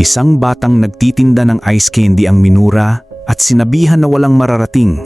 Isang batang nagtitinda ng ice candy ang minura at sinabihan na walang mararating.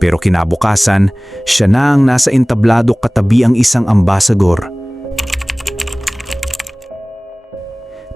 Pero kinabukasan, siya na ang nasa entablado katabi ang isang ambasador.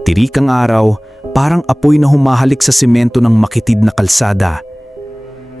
Tirikang araw, parang apoy na humahalik sa semento ng makitid na kalsada.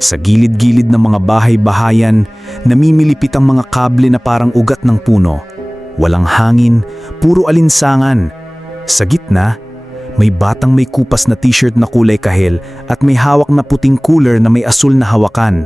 Sa gilid-gilid ng mga bahay-bahayan, namimilipit ang mga kable na parang ugat ng puno. Walang hangin, puro alinsangan. Sa gitna, may batang may kupas na t-shirt na kulay kahel at may hawak na puting cooler na may asul na hawakan.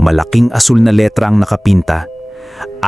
Malaking asul na letra ang nakapinta.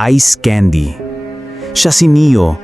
Ice Candy. Siya si Neo,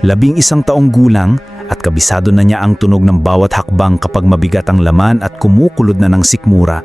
labing isang taong gulang at kabisado na niya ang tunog ng bawat hakbang kapag mabigat ang laman at kumukulod na ng sikmura.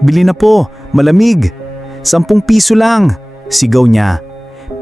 Bili na po, malamig. Sampung piso lang, sigaw niya.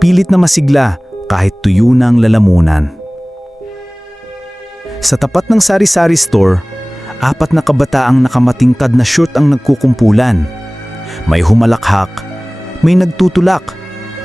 Pilit na masigla kahit tuyo na ang lalamunan. Sa tapat ng sari-sari store, apat na kabataang nakamatingkad na short ang nagkukumpulan. May humalakhak, may nagtutulak,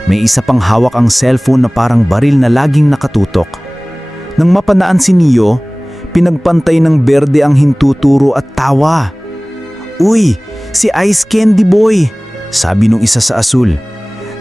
may isa pang hawak ang cellphone na parang baril na laging nakatutok. Nang mapanaan si Neo, pinagpantay ng berde ang hintuturo at tawa. Uy, si Ice Candy Boy, sabi nung isa sa asul.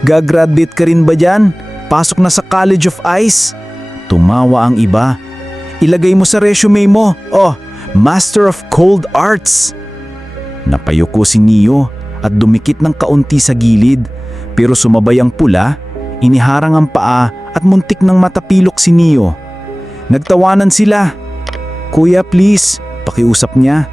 Gagraduate ka rin ba dyan? Pasok na sa College of Ice? Tumawa ang iba. Ilagay mo sa resume mo, oh, Master of Cold Arts. Napayuko si Neo at dumikit ng kaunti sa gilid pero sumabay ang pula, iniharang ang paa at muntik ng matapilok si Neo. Nagtawanan sila. Kuya please, pakiusap niya.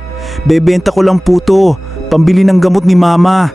Bebenta ko lang po to, pambili ng gamot ni mama.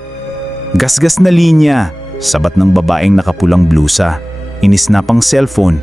Gasgas na linya, sabat ng babaeng nakapulang blusa. Inisnap ang cellphone.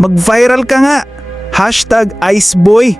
Mag-viral ka nga! Hashtag Iceboy!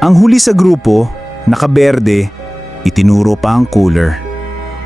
Ang huli sa grupo, nakaberde, itinuro pa ang cooler.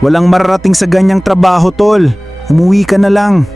Walang mararating sa ganyang trabaho, tol. Umuwi ka na lang.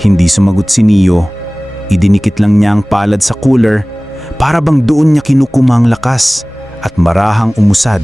Hindi sumagot si Neo. Idinikit lang niya ang palad sa cooler para bang doon niya kinukuma ang lakas at marahang umusad.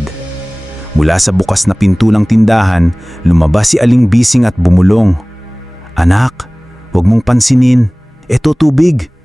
Mula sa bukas na pinto ng tindahan, lumabas si Aling Bising at bumulong. Anak, huwag mong pansinin. Ito tubig.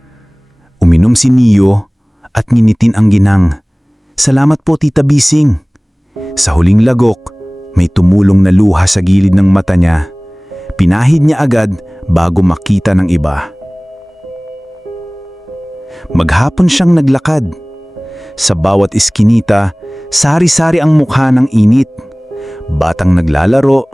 Uminom si Neo at nginitin ang ginang. Salamat po Tita Bising. Sa huling lagok, may tumulong na luha sa gilid ng mata niya. Pinahid niya agad bago makita ng iba. Maghapon siyang naglakad. Sa bawat iskinita, sari-sari ang mukha ng init. Batang naglalaro,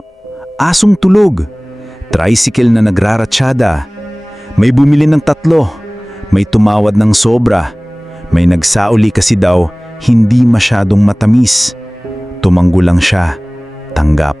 asong tulog, tricycle na nagraratsada. May bumili ng tatlo, may tumawad ng sobra, may nagsauli kasi daw hindi masyadong matamis. Tumanggo lang siya, tanggap.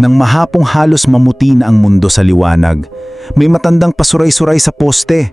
Nang mahapong halos mamuti na ang mundo sa liwanag, may matandang pasuray-suray sa poste.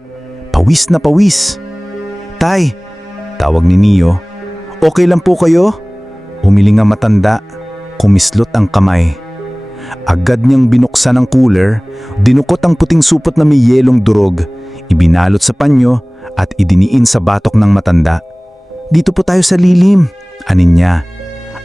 Pawis na pawis. Tay, tawag ni Neo. Okay lang po kayo? Humiling ang matanda, kumislot ang kamay. Agad niyang binuksan ang cooler, dinukot ang puting supot na may yelong durog, ibinalot sa panyo at idiniin sa batok ng matanda. Dito po tayo sa lilim, anin niya.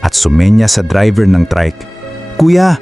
At sumenya sa driver ng trike. Kuya,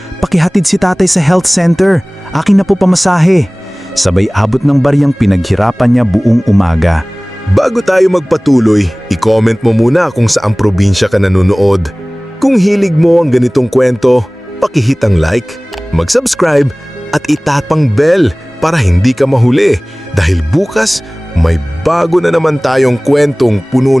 pakihatid si tatay sa health center. Akin na po pamasahe. Sabay abot ng baryang pinaghirapan niya buong umaga. Bago tayo magpatuloy, i-comment mo muna kung saang probinsya ka nanonood. Kung hilig mo ang ganitong kwento, pakihit ang like, mag-subscribe at itapang bell para hindi ka mahuli dahil bukas may bago na naman tayong kwentong puno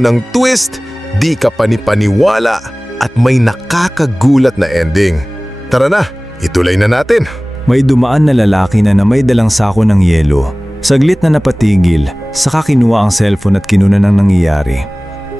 ng twist, di ka panipaniwala at may nakakagulat na ending. Tara na, ituloy na natin. May dumaan na lalaki na na may dalang sako ng yelo. Saglit na napatigil, saka kinuha ang cellphone at kinuna ng nangyayari.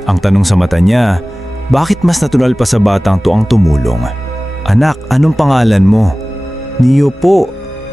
Ang tanong sa mata niya, bakit mas natural pa sa batang to ang tumulong? Anak, anong pangalan mo? Niyo po.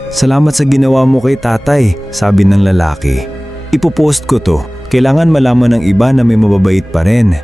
Salamat sa ginawa mo kay tatay, sabi ng lalaki. Ipopost ko to. Kailangan malaman ng iba na may mababait pa rin.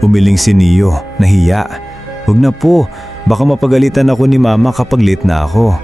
Umiling si Neo, nahiya. Huwag na po, baka mapagalitan ako ni mama kapag late na ako.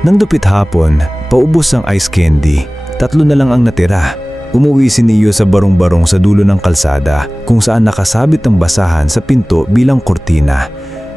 Nang dupit hapon, paubos ang ice candy. Tatlo na lang ang natira. Umuwi si Neo sa barong-barong sa dulo ng kalsada kung saan nakasabit ang basahan sa pinto bilang kurtina.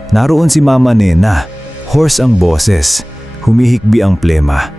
Naroon si Mama Nena. Horse ang boses. Humihikbi ang plema.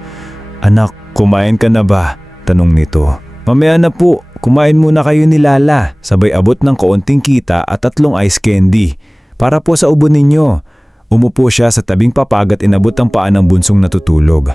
Anak, kumain ka na ba? Tanong nito. Mamaya na po, kumain muna kayo ni Lala. Sabay abot ng kaunting kita at tatlong ice candy. Para po sa ubo ninyo. Umupo siya sa tabing papag at inabot ang paa ng bunsong natutulog.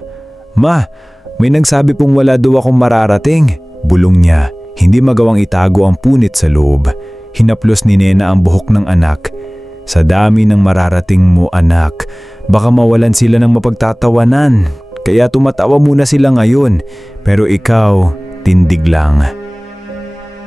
Ma, may nagsabi pong wala daw akong mararating. Bulong niya, hindi magawang itago ang punit sa loob. Hinaplos ni Nena ang buhok ng anak. Sa dami ng mararating mo anak, baka mawalan sila ng mapagtatawanan. Kaya tumatawa muna sila ngayon, pero ikaw, tindig lang.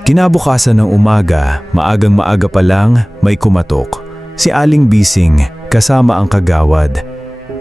Kinabukasan ng umaga, maagang maaga pa lang, may kumatok. Si Aling Bising, kasama ang kagawad.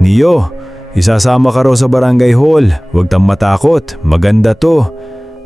Niyo, isasama ka raw sa barangay hall. Huwag tang matakot, maganda to.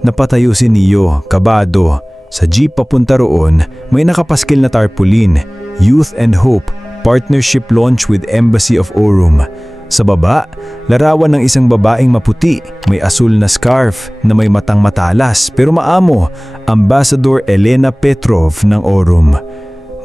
Napatayo si Niyo, kabado. Sa jeep papunta roon, may nakapaskil na tarpaulin, Youth and Hope, partnership launch with Embassy of Orum. Sa baba, larawan ng isang babaeng maputi, may asul na scarf na may matang matalas pero maamo, Ambassador Elena Petrov ng Orum.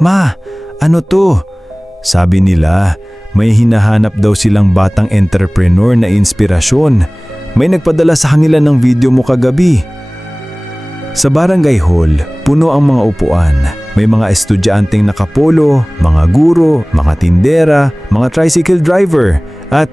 Ma, ano to? Sabi nila, may hinahanap daw silang batang entrepreneur na inspirasyon. May nagpadala sa kanila ng video mo kagabi. Sa barangay hall, puno ang mga upuan. May mga estudyanteng nakapolo, mga guro, mga tindera, mga tricycle driver, at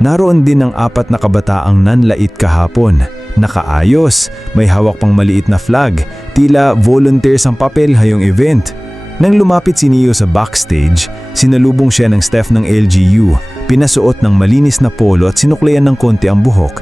naroon din ang apat na kabataang nanlait kahapon. Nakaayos, may hawak pang maliit na flag, tila volunteers ang papel hayong event. Nang lumapit si Neo sa backstage, sinalubong siya ng staff ng LGU, pinasuot ng malinis na polo at sinuklayan ng konti ang buhok.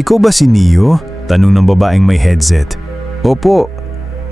Ikaw ba si Neo? Tanong ng babaeng may headset. Opo,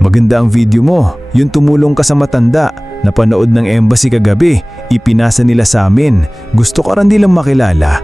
maganda ang video mo. Yung tumulong ka sa matanda. Napanood ng embassy kagabi. Ipinasa nila sa amin. Gusto ko rin nilang makilala.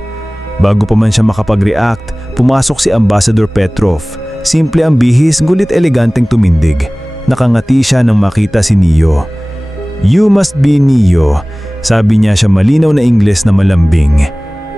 Bago pa man siya makapag-react, pumasok si Ambassador Petrov. Simple ang bihis, ngulit eleganteng tumindig. Nakangati siya nang makita si Neo. You must be Neo, sabi niya siya malinaw na Ingles na malambing.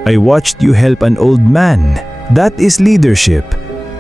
I watched you help an old man. That is leadership.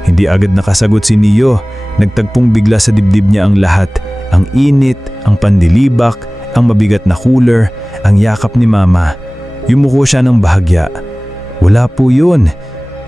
Hindi agad nakasagot si Neo. Nagtagpong bigla sa dibdib niya ang lahat. Ang init, ang pandilibak, ang mabigat na cooler, ang yakap ni Mama. Yumuko siya ng bahagya. Wala po yun.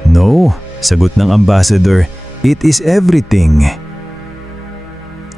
No, sagot ng ambassador. It is everything.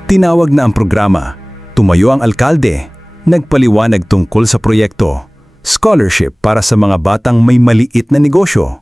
Tinawag na ang programa. Tumayo ang alkalde. Nagpaliwanag tungkol sa proyekto. Scholarship para sa mga batang may maliit na negosyo.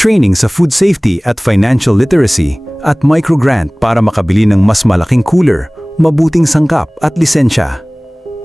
Training sa food safety at financial literacy at microgrant para makabili ng mas malaking cooler, mabuting sangkap at lisensya.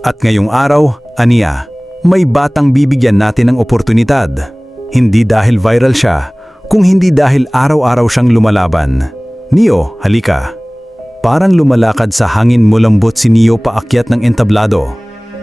At ngayong araw, aniya, may batang bibigyan natin ng oportunidad. Hindi dahil viral siya, kung hindi dahil araw-araw siyang lumalaban. Neo, halika. Parang lumalakad sa hangin mulambot si Neo paakyat ng entablado.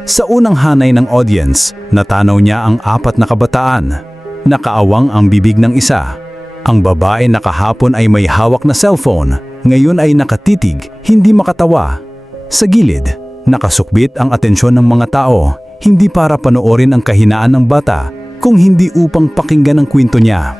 Sa unang hanay ng audience, natanaw niya ang apat na kabataan. Nakaawang ang bibig ng isa. Ang babae na kahapon ay may hawak na cellphone, ngayon ay nakatitig, hindi makatawa. Sa gilid, nakasukbit ang atensyon ng mga tao, hindi para panoorin ang kahinaan ng bata, kung hindi upang pakinggan ang kwento niya.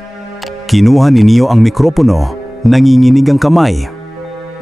Kinuha ni Neo ang mikropono, nanginginig ang kamay.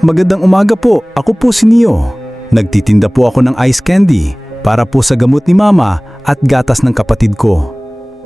Magandang umaga po, ako po si Neo. Nagtitinda po ako ng ice candy para po sa gamot ni mama at gatas ng kapatid ko.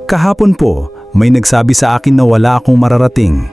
Kahapon po, may nagsabi sa akin na wala akong mararating.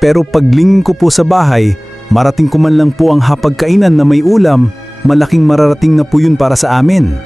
Pero paglingin ko po sa bahay, marating ko man lang po ang hapagkainan na may ulam, malaking mararating na po yun para sa amin.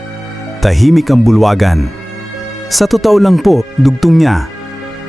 Tahimik ang bulwagan. Sa totoo lang po, dugtong niya.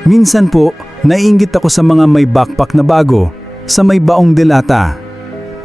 Minsan po, naiingit ako sa mga may backpack na bago, sa may baong delata.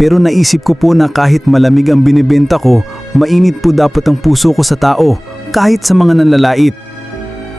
Pero naisip ko po na kahit malamig ang binibenta ko, mainit po dapat ang puso ko sa tao, kahit sa mga nanlalait.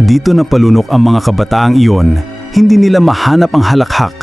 Dito na palunok ang mga kabataang iyon, hindi nila mahanap ang halakhak.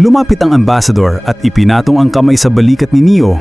Lumapit ang ambassador at ipinatong ang kamay sa balikat ni Neo.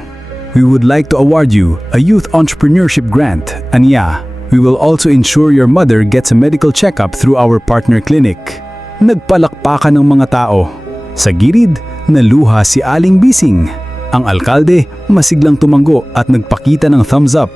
We would like to award you a youth entrepreneurship grant, Anya. We will also ensure your mother gets a medical checkup through our partner clinic. Nagpalakpakan ng mga tao. Sa girid, naluha si Aling Bising. Ang alkalde, masiglang tumanggo at nagpakita ng thumbs up.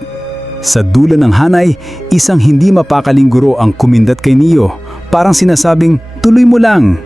Sa dulo ng hanay, isang hindi mapakaling guro ang kumindat kay Neo. Parang sinasabing, tuloy mo lang.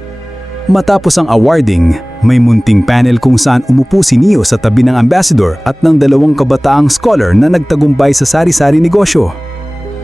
Matapos ang awarding, may munting panel kung saan umupo si Neo sa tabi ng ambassador at ng dalawang kabataang scholar na nagtagumpay sa sari-sari negosyo.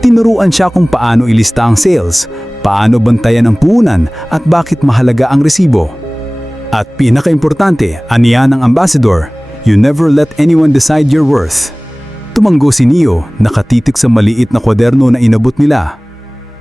Tinuruan siya kung paano ilista ang sales, paano bantayan ang puhunan at bakit mahalaga ang resibo. At pinakaimportante, aniya ng ambassador, you never let anyone decide your worth. Tumanggo si Neo, nakatitik sa maliit na kwaderno na inabot nila.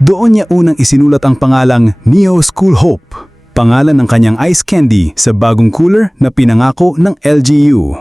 Doon niya unang isinulat ang pangalang Neo School Hope, pangalan ng kanyang ice candy sa bagong cooler na pinangako ng LGU.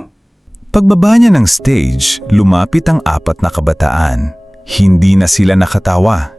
Pagbaba niya ng stage, lumapit ang apat na kabataan. Hindi na sila nakatawa.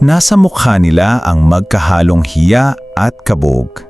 Nasa mukha nila ang magkahalong hiya at kabog.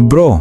Bro,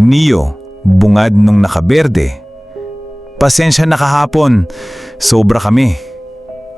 Neo, bungad nung nakaberde. Pasensya na kahapon, sobra kami.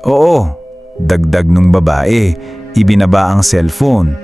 Oo, dagdag nung babae, ibinaba ang cellphone.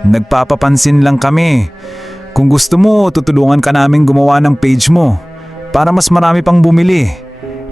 Nagpapapansin lang kami. Kung gusto mo, tutulungan ka namin gumawa ng page mo para mas marami pang bumili.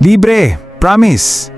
Libre, promise.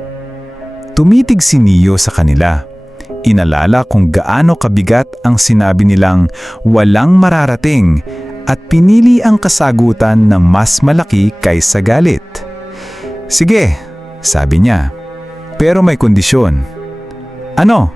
Tumitig si Neo sa kanila. Inalala kung gaano kabigat ang sinabi nilang walang mararating at pinili ang kasagutan ng mas malaki kaysa galit. Sige, sabi niya. Pero may kondisyon. Ano?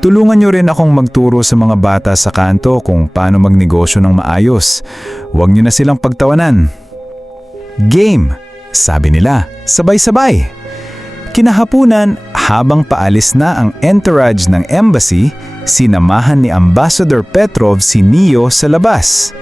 Tulungan niyo rin akong magturo sa mga bata sa kanto kung paano magnegosyo ng maayos. Huwag niyo na silang pagtawanan. Game, sabi nila, sabay-sabay. Kinahapunan, habang paalis na ang entourage ng embassy, sinamahan ni Ambassador Petrov si Neo sa labas.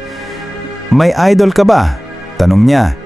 May idol ka ba? Tanong niya.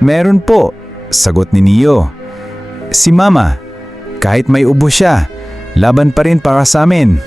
Meron po, sagot ni Neo. Si Mama, kahit may ubo siya, laban pa rin para sa amin.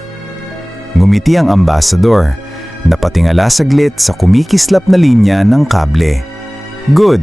Ngumiti ang ambassador, napatingala saglit sa kumikislap na linya ng kable. Good.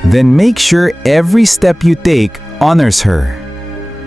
Then make sure every step you take honors her.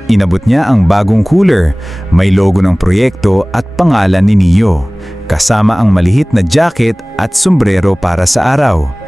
Inabot niya ang bagong cooler, may logo ng proyekto at pangalan ni Neo, kasama ang malihit na jacket at sombrero para sa araw.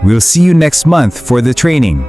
We'll see you next month for the training.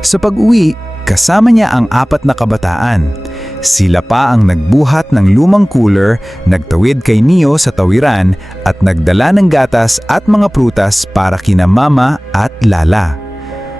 Sa pag-uwi, kasama niya ang apat na kabataan. Sila pa ang nagbuhat ng lumang cooler, nagtawid kay Neo sa tawiran at nagdala ng gatas at mga prutas para kina Mama at Lala.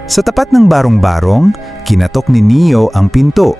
Sa tapat ng barong-barong, kinatok ni Neo ang pinto.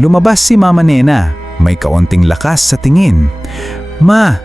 Lumabas si Mama Nena, may kaunting lakas sa tingin. Ma!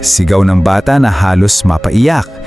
Sigaw ng bata na halos mapaiyak.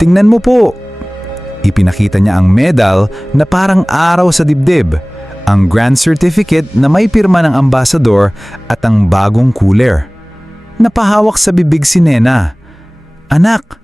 Tingnan mo po! Ipinakita niya ang medal na parang araw sa dibdib, ang grand certificate na may pirma ng ambassador at ang bagong cooler. Napahawak sa bibig si Nena. Anak!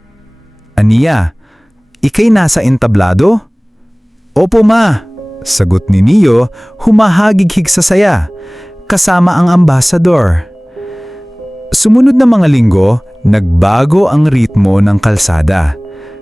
Aniya, ikay nasa entablado? Opo ma, sagot ni Neo humahagig sa saya, kasama ang ambassador. Sumunod na mga linggo, nagbago ang ritmo ng kalsada.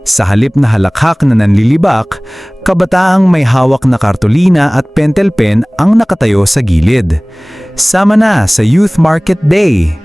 Sa halip na halakhak na nanlilibak, kabataang may hawak na kartolina at pentel pen ang nakatayo sa gilid. Sama na sa Youth Market Day.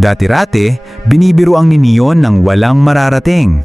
Dati-rate, binibiro ang ni Neon ng walang mararating.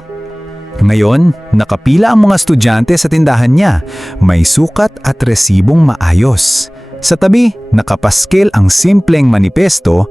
Ngayon, nakapila ang mga estudyante sa tindahan niya. May sukat at resibong maayos. Sa tabi, nakapaskil ang simpleng manipesto,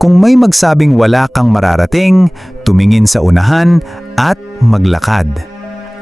kung may magsabing wala kang mararating, tumingin sa unahan at maglakad.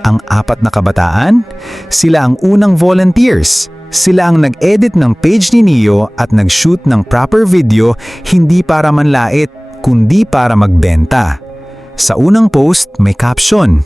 Ang apat na kabataan, sila ang unang volunteers. Sila ang nag-edit ng page ni Neo at nag-shoot ng proper video hindi para manlait, kundi para magbenta. Sa unang post, may caption,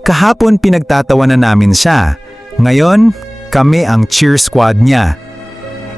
Kahapon pinagtatawanan namin siya. Ngayon, kami ang cheer squad niya.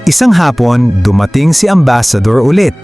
Isang hapon, dumating si Ambassador ulit.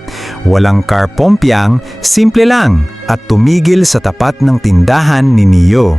Walang car pompyang, simple lang at tumigil sa tapat ng tindahan ni Neo.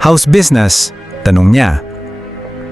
House business? Tanong niya.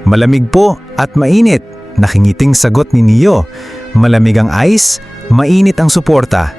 Malamig po at mainit, nakingiting sagot ni Neo. Malamig ang ice, mainit ang suporta.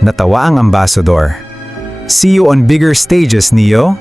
Natawa ang ambassador. See you on bigger stages, Neo.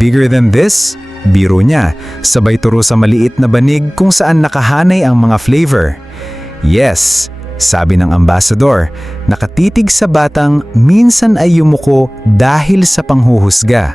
Bigger than this? Biro niya, sabay turo sa maliit na banig kung saan nakahanay ang mga flavor. Yes, sabi ng ambassador, nakatitig sa batang minsan ay yumuko dahil sa panghuhusga.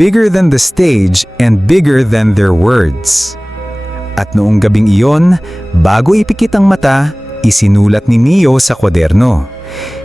Bigger than the stage and bigger than their words. At noong gabing iyon, bago ipikit ang mata, isinulat ni Neo sa kwaderno.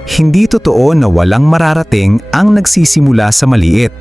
Hindi totoo na walang mararating ang nagsisimula sa maliit.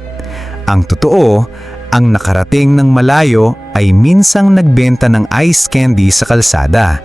Ang totoo, ang nakarating ng malayo ay minsang nagbenta ng ice candy sa kalsada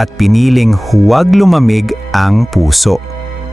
at piniling huwag lumamig ang puso.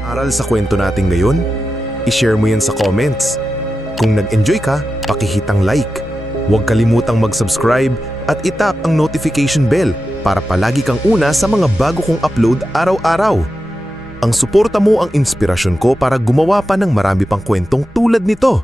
Aral sa kwento natin ngayon, i-share mo yan sa comments. Kung nag-enjoy ka, pakihitang like. Huwag kalimutang mag-subscribe at itap ang notification bell para palagi kang una sa mga bago kong upload araw-araw. Ang suporta mo ang inspirasyon ko para gumawa pa ng marami pang kwentong tulad nito.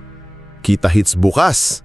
Kita hits bukas!